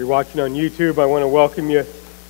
you're watching on YouTube, I want to welcome you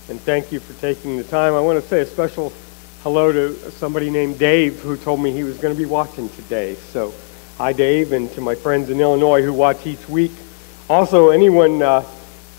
and thank you for taking the time. I want to say a special hello to somebody named Dave who told me he was going to be watching today. So, hi, Dave, and to my friends in Illinois who watch each week. Also, anyone uh,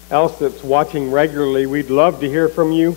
else that's watching regularly, we'd love to hear from you.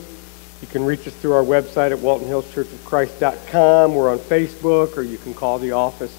You can reach us through our website at waltonhillschurchofchrist.com. We're on Facebook, or you can call the office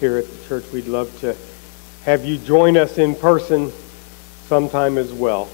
here at the church. We'd love to have you join us in person sometime as well.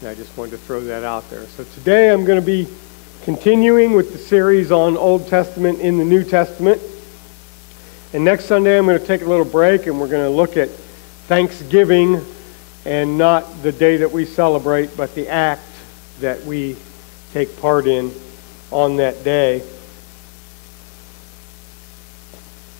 And I just wanted to throw that out there. So today I'm going to be continuing with the series on Old Testament in the New Testament. And next Sunday I'm going to take a little break and we're going to look at Thanksgiving and not the day that we celebrate, but the act that we take part in on that day.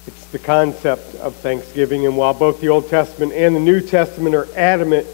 It's the concept of Thanksgiving, and while both the Old Testament and the New Testament are adamant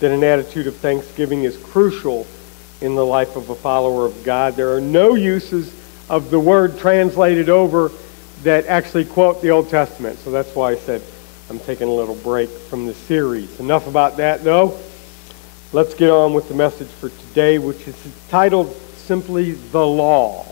that an attitude of thanksgiving is crucial in the life of a follower of God, there are no uses of the word translated over that actually quote the Old Testament. So that's why I said I'm taking a little break from the series. Enough about that, though. Let's get on with the message for today, which is titled simply The Law.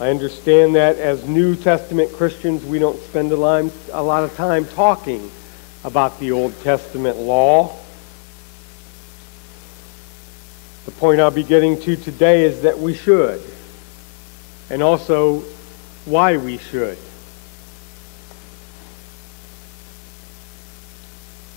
I understand that as New Testament Christians, we don't spend a lot of time talking about the Old Testament law. The point I'll be getting to today is that we should, and also why we should.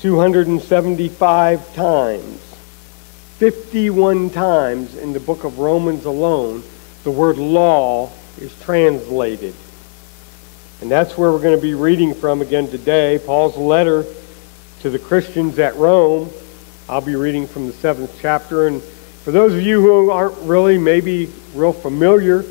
275 times, 51 times in the book of Romans alone, the word law is translated. And that's where we're going to be reading from again today. Paul's letter to the Christians at Rome. I'll be reading from the seventh chapter. And for those of you who aren't really maybe real familiar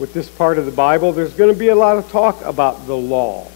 with this part of the Bible, there's going to be a lot of talk about the law.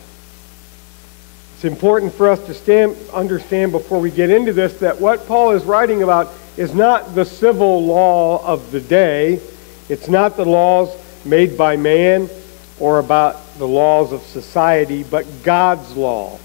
It's important for us to stand, understand before we get into this that what Paul is writing about is not the civil law of the day. It's not the laws made by man or about the laws of society, but God's law.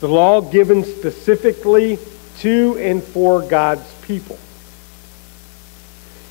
The law given specifically to and for God's people.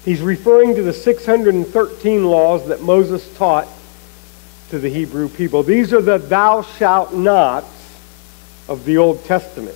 He's referring to the 613 laws that Moses taught to the Hebrew people. These are the thou shalt nots of the Old Testament.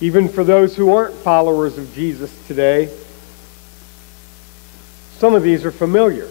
Even for those who aren't followers of Jesus today, some of these are familiar.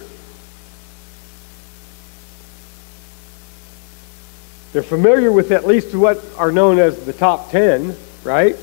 They're familiar with at least what are known as the top 10, right?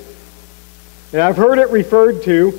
And I've heard it referred to,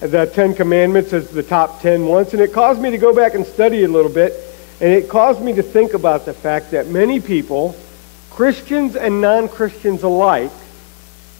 the Ten Commandments, as the top 10 once, and it caused me to go back and study a little bit, and it caused me to think about the fact that many people, Christians and non Christians alike,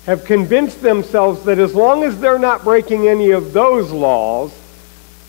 have convinced themselves that as long as they're not breaking any of those laws,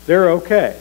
they're okay.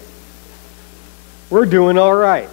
We're doing all right.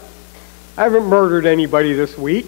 I haven't murdered anybody this week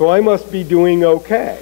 so I must be doing okay.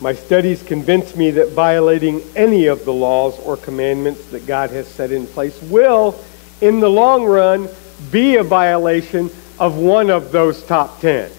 My studies convince me that violating any of the laws or commandments that God has set in place will, in the long run, be a violation of one of those top ten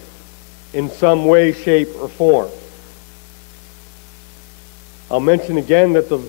in some way, shape, or form. I'll mention again that the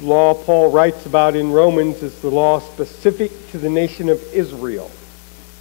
law Paul writes about in Romans is the law specific to the nation of Israel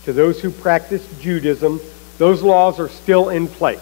to those who practice Judaism, those laws are still in place.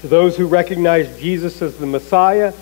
To those who recognize Jesus as the Messiah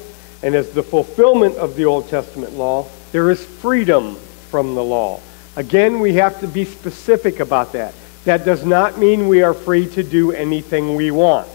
and as the fulfillment of the Old Testament law, there is freedom from the law. Again, we have to be specific about that. That does not mean we are free to do anything we want.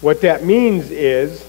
What that means is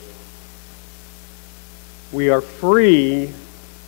we are free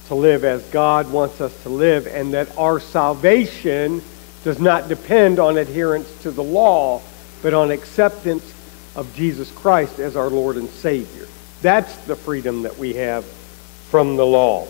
to live as God wants us to live, and that our salvation does not depend on adherence to the law, but on acceptance of Jesus Christ as our Lord and Savior. That's the freedom that we have from the law.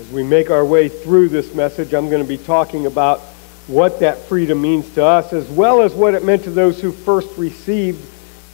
As we make our way through this message, I'm going to be talking about what that freedom means to us, as well as what it meant to those who first received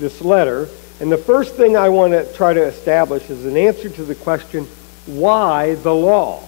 this letter And the first thing I want to try to establish is an answer to the question, why the law?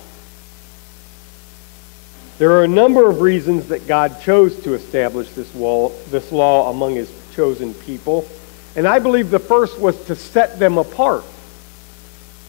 There are a number of reasons that God chose to establish this, wall, this law among his chosen people. And I believe the first was to set them apart,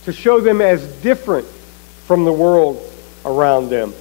to show them as different from the world around them.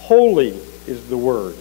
Holy is the word.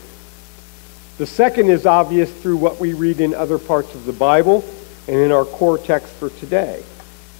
The second is obvious through what we read in other parts of the Bible and in our core text for today.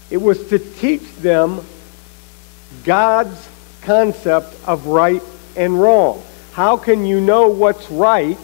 It was to teach them God's concept of right and wrong. How can you know what's right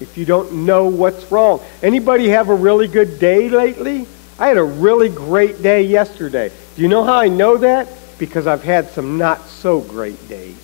if you don't know what's wrong? Anybody have a really good day lately? I had a really great day yesterday. Do you know how I know that? Because I've had some not so great days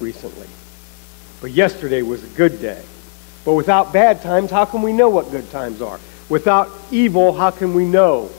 recently. But yesterday was a good day. But without bad times, how can we know what good times are? Without evil, how can we know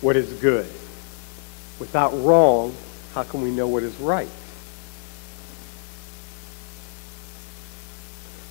what is good? Without wrong, how can we know what is right?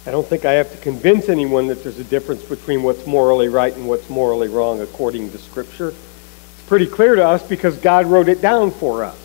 I don't think I have to convince anyone that there's a difference between what's morally right and what's morally wrong according to Scripture. It's pretty clear to us because God wrote it down for us.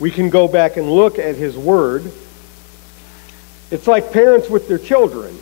We can go back and look at His Word. It's like parents with their children.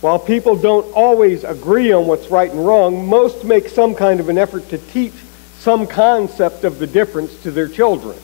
While people don't always agree on what's right and wrong, most make some kind of an effort to teach some concept of the difference to their children.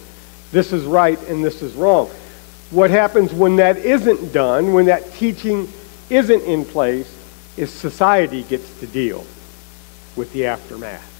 This is right and this is wrong. What happens when that isn't done, when that teaching isn't in place, is society gets to deal with the aftermath.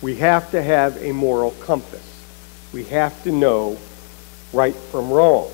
We have to have a moral compass. We have to know right from wrong.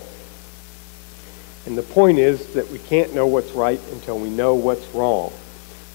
And the point is that we can't know what's right until we know what's wrong.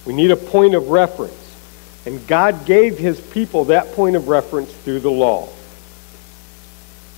We need a point of reference. And God gave his people that point of reference through the law.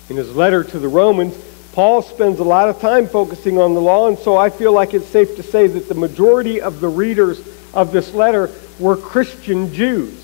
In his letter to the Romans, Paul spends a lot of time focusing on the law, and so I feel like it's safe to say that the majority of the readers of this letter were Christian Jews.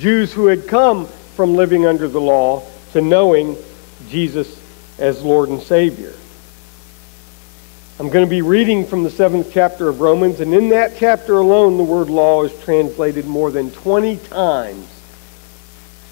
Jews who had come from living under the law to knowing Jesus as Lord and Savior. I'm going to be reading from the seventh chapter of Romans, and in that chapter alone, the word law is translated more than 20 times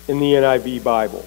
in the NIV Bible.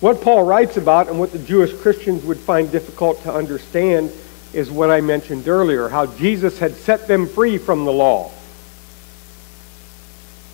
What Paul writes about and what the Jewish Christians would find difficult to understand is what I mentioned earlier how Jesus had set them free from the law.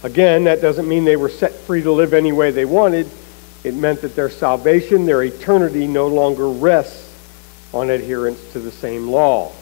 Again, that doesn't mean they were set free to live any way they wanted. It meant that their salvation, their eternity, no longer rests on adherence to the same law.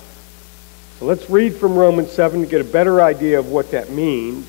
So let's read from Romans 7 to get a better idea of what that means.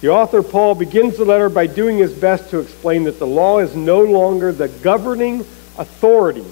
The author, Paul, begins the letter by doing his best to explain that the law is no longer the governing authority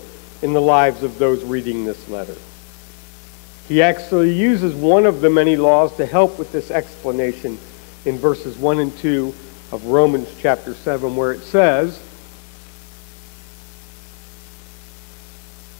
in the lives of those reading this letter. He actually uses one of the many laws to help with this explanation in verses 1 and 2 of Romans chapter 7, where it says,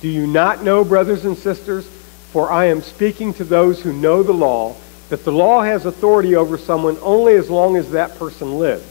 Do you not know, brothers and sisters, for I am speaking to those who know the law, that the law has authority over someone only as long as that person lives.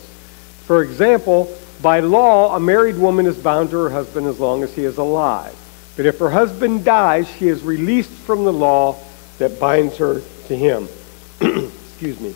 For example, by law, a married woman is bound to her husband as long as he is alive. But if her husband dies, she is released from the law that binds her to him. Excuse me.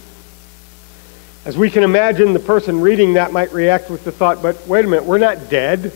As we can imagine, the person reading that might react with the thought, but wait a minute, we're not dead.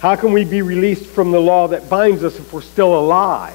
How can we be released from the law that binds us if we're still alive?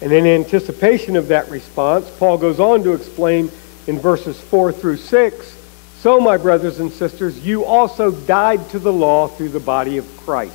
And in anticipation of that response, Paul goes on to explain in verses 4 through 6 So, my brothers and sisters, you also died to the law through the body of Christ,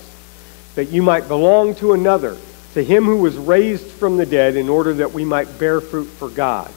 that you might belong to another, to him who was raised from the dead, in order that we might bear fruit for God.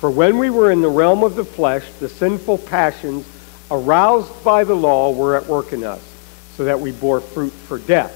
For when we were in the realm of the flesh, the sinful passions aroused by the law were at work in us, so that we bore fruit for death.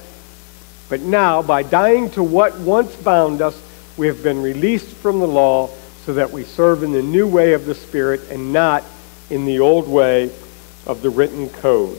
But now, by dying to what once bound us, we have been released from the law so that we serve in the new way of the Spirit and not in the old way of the written code.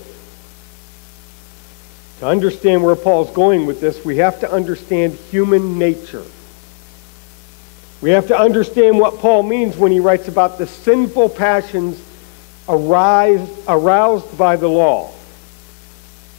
To understand where Paul's going with this, we have to understand human nature. We have to understand what Paul means when he writes about the sinful passions aroused by the law.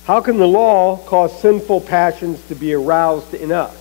How can the law cause sinful passions to be aroused in us?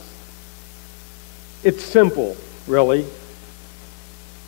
It's simple, really.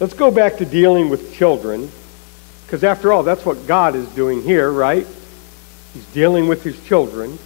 Let's go back to dealing with children, because after all, that's what God is doing here, right? He's dealing with his children.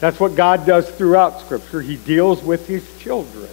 That's what God does throughout Scripture. He deals with his children.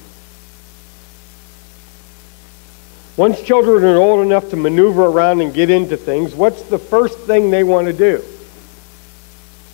Once children are old enough to maneuver around and get into things, what's the first thing they want to do?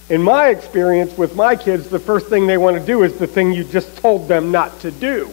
In my experience with my kids, the first thing they want to do is the thing you just told them not to do.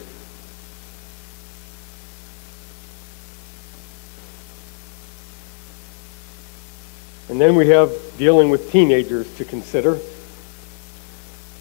And then we have dealing with teenagers to consider.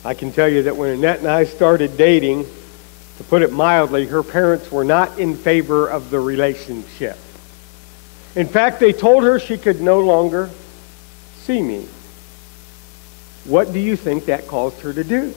I can tell you that when Annette and I started dating, to put it mildly, her parents were not in favor of the relationship. In fact, they told her she could no longer see me. What do you think that caused her to do?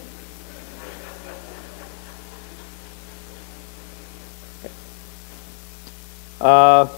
Uh,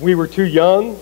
we were too young.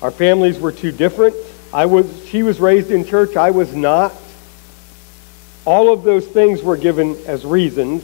Our families were too different. I was, she was raised in church. I was not. All of those things were given as reasons.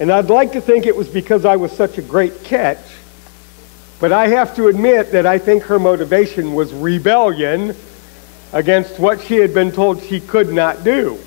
And I'd like to think it was because I was such a great catch. But I have to admit that I think her motivation was rebellion against what she had been told she could not do.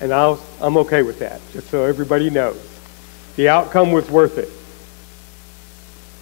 And i am okay with that, just so everybody knows. The outcome was worth it.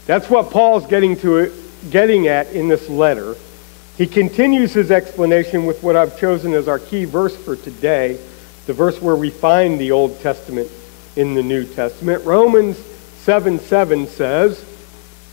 That's what Paul's getting, to getting at in this letter. He continues his explanation with what I've chosen as our key verse for today, the verse where we find the Old Testament in the New Testament. Romans 7 7 says,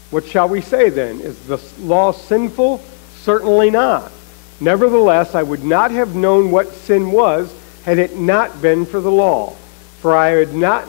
What shall we say then? Is the law sinful? Certainly not. Nevertheless, I would not have known what sin was had it not been for the law. For I would not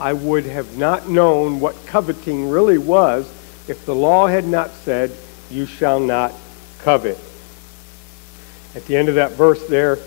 I would have not known what coveting really was if the law had not said, You shall not covet. At the end of that verse there,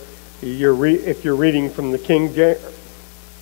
you're re- if you're reading from the King James,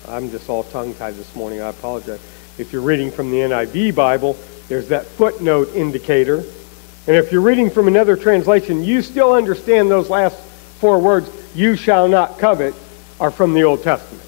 I'm just all tongue tied this morning, I apologize. If you're reading from the NIV Bible, there's that footnote indicator. And if you're reading from another translation, you still understand those last four words, you shall not covet, are from the Old Testament.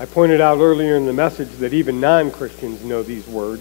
I pointed out earlier in the message that even non Christians know these words,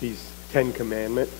these Ten Commandments.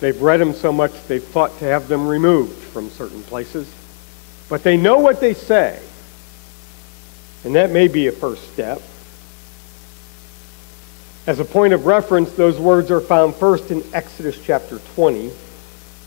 They've read them so much they've fought to have them removed from certain places. But they know what they say. And that may be a first step. As a point of reference, those words are found first in Exodus chapter 20.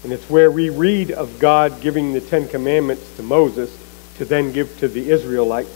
And it's where we read of God giving the Ten Commandments to Moses to then give to the Israelites.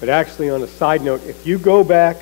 But actually, on a side note, if you go back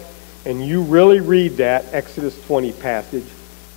and you really read that Exodus 20 passage,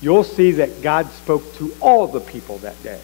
you'll see that God spoke to all the people that day.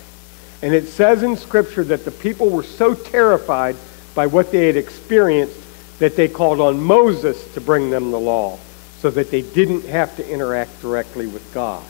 And it says in Scripture that the people were so terrified by what they had experienced that they called on Moses to bring them the law so that they didn't have to interact directly with God.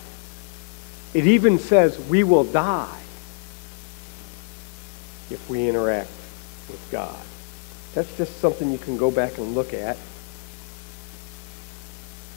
It even says we will die if we interact with God. That's just something you can go back and look at.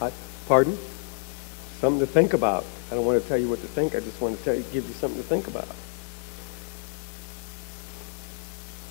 I, pardon? Something to think about. I don't want to tell you what to think. I just want to tell you, give you something to think about.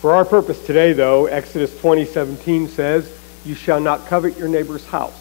For our purpose today, though, Exodus 20:17 says, "You shall not covet your neighbor's house.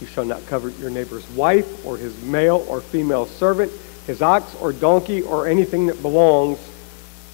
You shall not covet your neighbor's wife or his male or female servant, his ox or donkey, or anything that belongs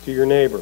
to your neighbor."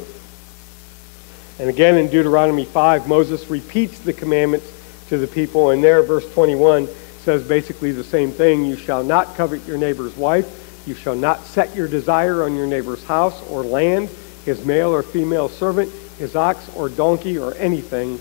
And again in Deuteronomy 5, Moses repeats the commandments to the people, and there, verse 21 says basically the same thing. You shall not covet your neighbor's wife. You shall not set your desire on your neighbor's house or land, his male or female servant, his ox or donkey, or anything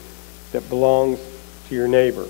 that belongs to your neighbor.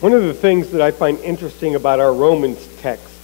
One of the things that I find interesting about our Romans text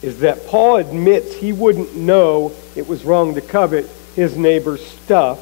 is that Paul admits he wouldn't know it was wrong to covet his neighbor's stuff.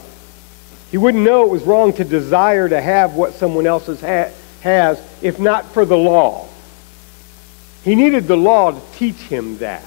He wouldn't know it was wrong to desire to have what someone else ha- has if not for the law. He needed the law to teach him that.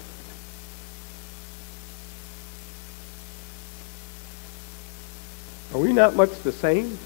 Are we not much the same?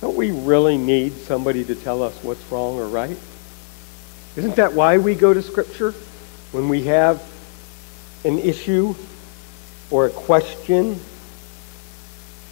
Don't we really need somebody to tell us what's wrong or right? Isn't that why we go to Scripture? when we have an issue or a question?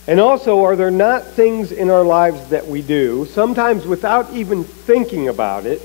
And also, are there not things in our lives that we do, sometimes without even thinking about it,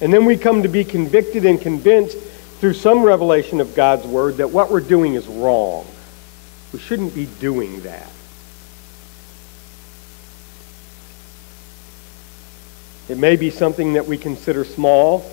and then we come to be convicted and convinced through some revelation of God's Word that what we're doing is wrong? We shouldn't be doing that. It may be something that we consider small,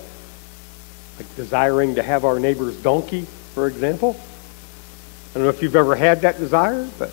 like desiring to have our neighbor's donkey, for example. I don't know if you've ever had that desire, but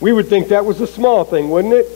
we would think that was a small thing, wouldn't it?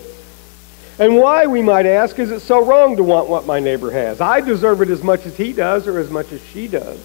And why, we might ask, is it so wrong to want what my neighbor has? I deserve it as much as he does or as much as she does.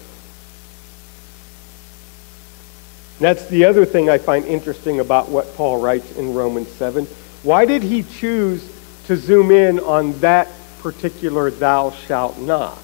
That's the other thing I find interesting about what Paul writes in Romans 7. Why did he choose to zoom in on that particular thou shalt not?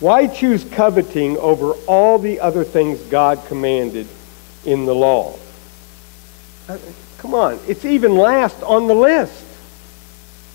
Why choose coveting over all the other things God commanded in the law? Uh, come on, it's even last on the list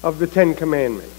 of the Ten Commandments.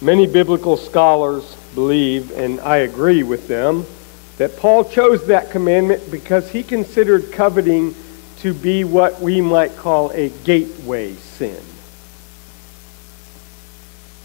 Many biblical scholars believe, and I agree with them, that Paul chose that commandment because he considered coveting to be what we might call a gateway sin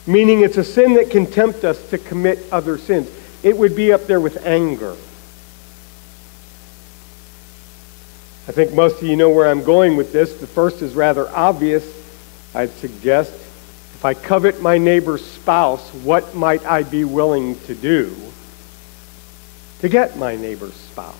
meaning it's a sin that can tempt us to commit other sins. It would be up there with anger. I think most of you know where I'm going with this. The first is rather obvious, I'd suggest. If I covet my neighbor's spouse, what might I be willing to do to get my neighbor's spouse?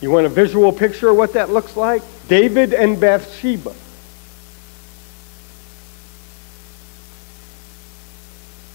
You want a visual picture of what that looks like? David and Bathsheba.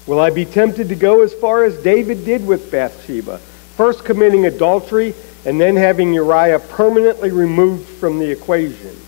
Will I be tempted to go as far as David did with Bathsheba, first committing adultery and then having Uriah permanently removed from the equation?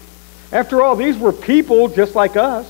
After all, these were people just like us.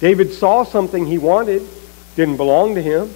David saw something he wanted, didn't belong to him,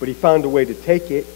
but he found a way to take it.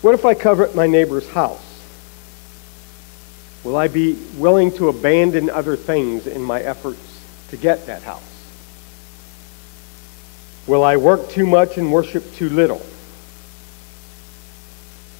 What if I covet my neighbor's house? Will I be willing to abandon other things in my efforts to get that house? Will I work too much and worship too little?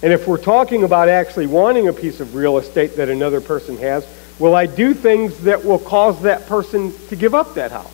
And if we're talking about actually wanting a piece of real estate that another person has, will I do things that will cause that person to give up that house?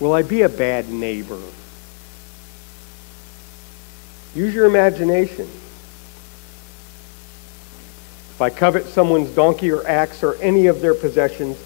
Will I be a bad neighbor? Use your imagination. If I covet someone's donkey or axe or any of their possessions,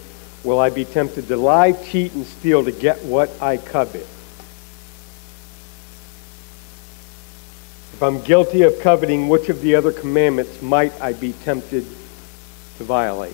will I be tempted to lie, cheat, and steal to get what I covet? If I'm guilty of coveting, which of the other commandments might I be tempted to violate?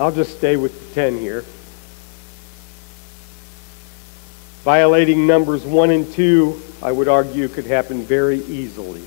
I'll just stay with the 10 here. Violating numbers 1 and 2, I would argue, could happen very easily.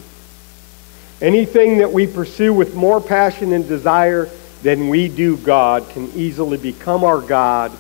Anything that we pursue with more passion and desire than we do God can easily become our God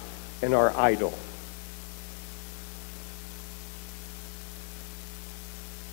and our idol.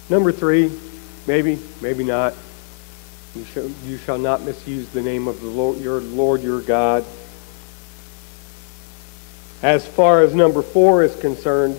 Number three, maybe, maybe not. You shall, you shall not misuse the name of the Lord, your Lord your God. As far as number four is concerned,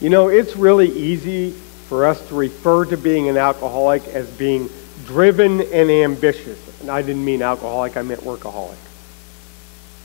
you know, it's really easy for us to refer to being an alcoholic as being driven and ambitious. And I didn't mean alcoholic, I meant workaholic.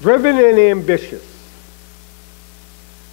Driven and ambitious.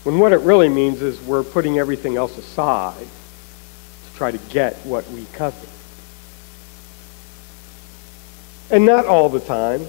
When what it really means is we're putting everything else aside to try to get what we covet. And not all the time.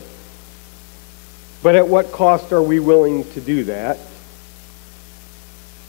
But at what cost are we willing to do that?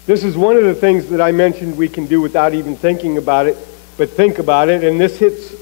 This is one of the things that I mentioned we can do without even thinking about it, but think about it, and this hits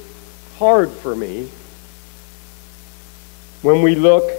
hard for me when we look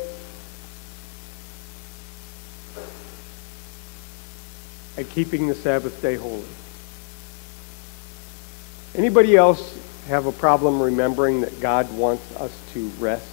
at keeping the Sabbath day holy. Anybody else have a problem remembering that God wants us to rest?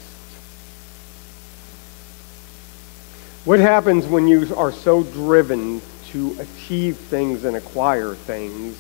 What happens when you are so driven to achieve things and acquire things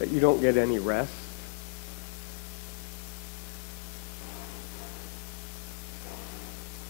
that you don't get any rest?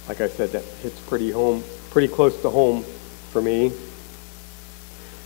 Like I said, that hits pretty home, pretty close to home for me.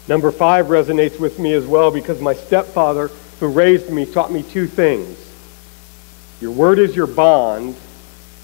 Number five resonates with me as well because my stepfather, who raised me, taught me two things. Your word is your bond,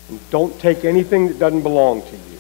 and don't take anything that doesn't belong to you.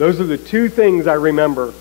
Those are the two things I remember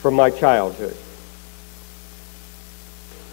from my childhood.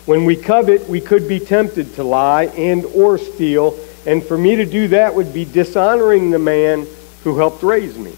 When we covet, we could be tempted to lie and or steal and for me to do that would be dishonoring the man who helped raise me.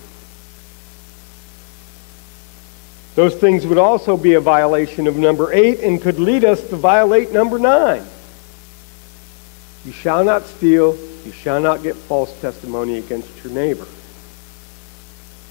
Those things would also be a violation of number eight and could lead us to violate number nine. You shall not steal. You shall not get false testimony against your neighbor.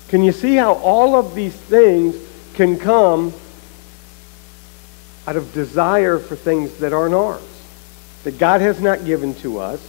Can you see how all of these things can come out of desire for things that aren't ours, that God has not given to us,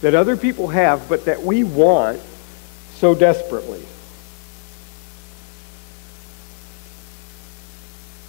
that other people have, but that we want so desperately.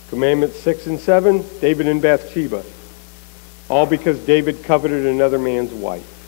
Commandments 6 and 7, David and Bathsheba. All because David coveted another man's wife.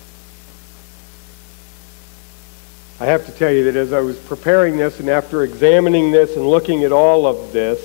I have to tell you that as I was preparing this and after examining this and looking at all of this,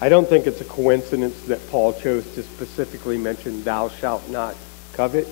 I don't think it's a coincidence that Paul chose to specifically mention, Thou shalt not covet.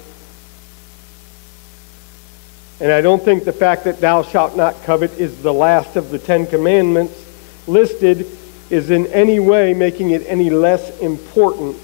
And I don't think the fact that thou shalt not covet is the last of the Ten Commandments listed is in any way making it any less important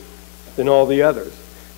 than all the others.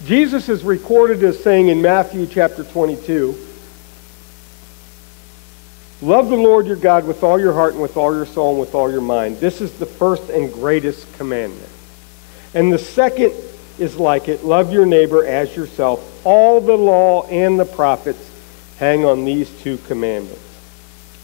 Jesus is recorded as saying in Matthew chapter 22, Love the Lord your God with all your heart and with all your soul and with all your mind. This is the first and greatest commandment. And the second is like it love your neighbor as yourself. All the law and the prophets hang on these two commandments.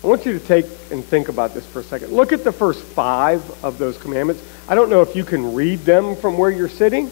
I want you to take and think about this for a second. Look at the first five of those commandments. I don't know if you can read them from where you're sitting,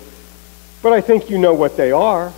but I think you know what they are.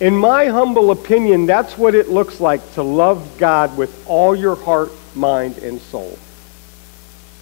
In my humble opinion, that's what it looks like to love God with all your heart, mind, and soul.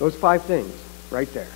Those five things right there.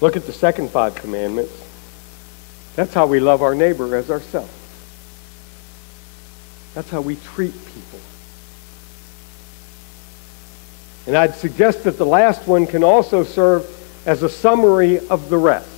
Look at the second five commandments. That's how we love our neighbor as ourselves. That's how we treat people. And I'd suggest that the last one can also serve as a summary of the rest.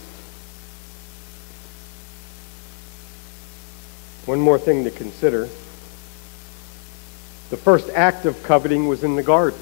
One more thing to consider. The first act of coveting was in the garden.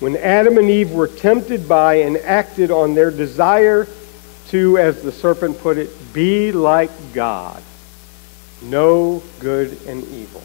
When Adam and Eve were tempted by and acted on their desire to, as the serpent put it, be like God, know good and evil.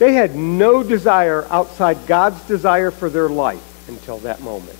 They had no desire outside God's desire for their life until that moment.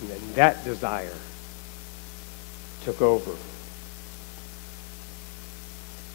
And then that desire took over.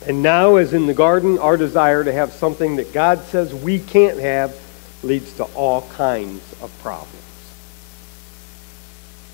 And now, as in the garden, our desire to have something that God says we can't have leads to all kinds of problems.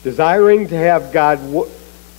Desiring to have God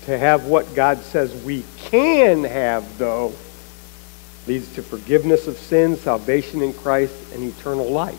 to have what God says we can have though leads to forgiveness of sins, salvation in Christ, and eternal life.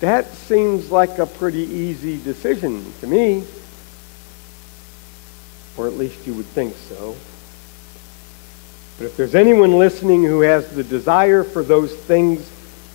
That seems like a pretty easy decision to me. Or at least you would think so. But if there's anyone listening who has the desire for those things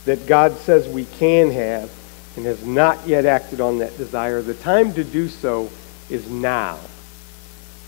that God says we can have, and has not yet acted on that desire, the time to do so is now.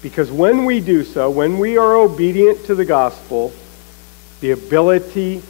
Because when we do so, when we are obedient to the gospel, the ability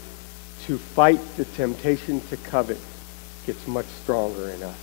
to fight the temptation to covet gets much stronger in us.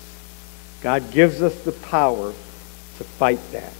God gives us the power to fight that.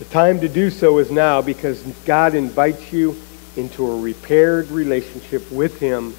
The time to do so is now because God invites you into a repaired relationship with Him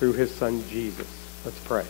through His Son Jesus. Let's pray.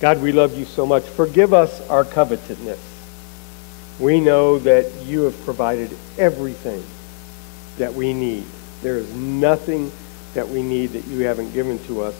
God, we love you so much. Forgive us our covetousness. We know that you have provided everything that we need. There is nothing that we need that you haven't given to us.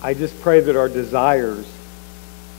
I just pray that our desires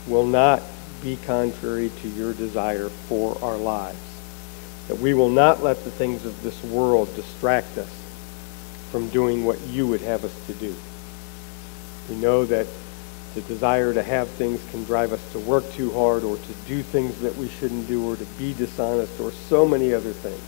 will not be contrary to your desire for our lives. That we will not let the things of this world distract us from doing what you would have us to do. We know that the desire to have things can drive us to work too hard or to do things that we shouldn't do or to be dishonest or so many other things.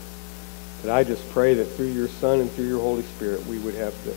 But I just pray that through your Son and through your Holy Spirit, we would have the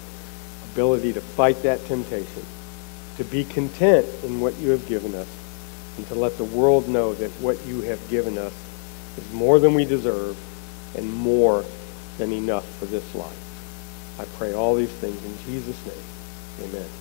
ability to fight that temptation, to be content in what you have given us, and to let the world know that what you have given us is more than we deserve and more than enough for this life. I pray all these things in Jesus' name. Amen.